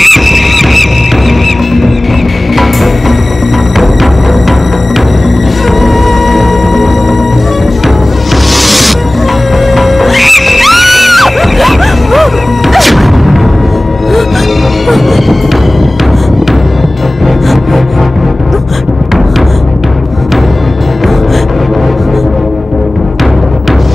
you.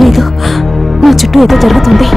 లేదు నా చుట్టూ ఏదో జరుగుతుంది.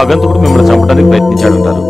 ఆగంతుకుడు మిమ్మల్ని చంపడానికి ప్రయత్నించాడంటారు.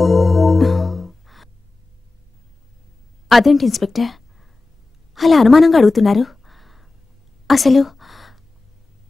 అదేంటి ఇన్స్పెక్టర్? అలా అనుమానంగా అడుగుతున్నారు. అసలు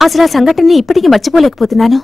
అసలు ఆ సంఘటనని ఇప్పటికీ మర్చిపోలేకపోతున్నాను.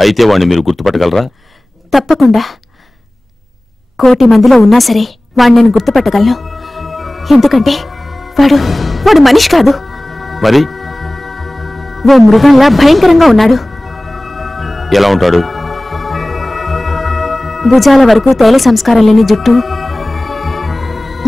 అయితే వాడిని మీరు గుర్తుపట్టగలరా? తప్పకుండా. కోటి మందిలో ఉన్నా సరే వాణ్ణి నేను గుర్తుపట్టగలను. ఎందుకంటే వాడు వాడు మనిషి కాదు. మరి? ఓ మృగంలా భయంకరంగా ఉన్నాడు. ఎలా ఉంటాడు? భుజాల వరకు తైల సంస్కారం లేని జుట్టు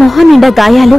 మొహం నిండా గాయాలు.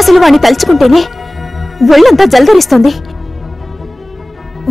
అసలు వాణ్ణి తలుచుకుంటేనే ఒళ్ళంతా జల్దరిస్తుంది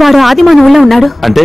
వాడు ఆదిమానవుల్లో ఉన్నాడు. అంటే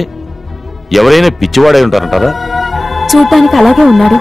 ఎవరైనా పిచ్చివాడై ఉంటారంటారా? చూడ్డానికి అలాగే ఉన్నాడు.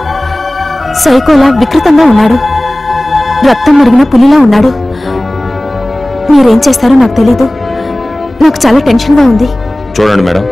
సైకోలా వికృతంగా ఉన్నాడు. రక్తం మరిగిన పులిలా ఉన్నాడు. మీరేం చేస్తారో నాకు తెలీదు. నాకు చాలా టెన్షన్గా ఉంది. చూడండి మేడం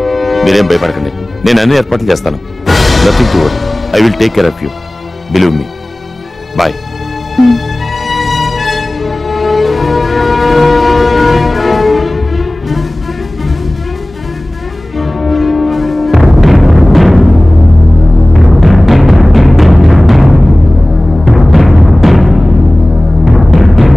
మీరేం భయపడకండి. నేను అన్ని ఏర్పాట్లు చేస్తాను. Nothing to worry I will take care of you believe me boy.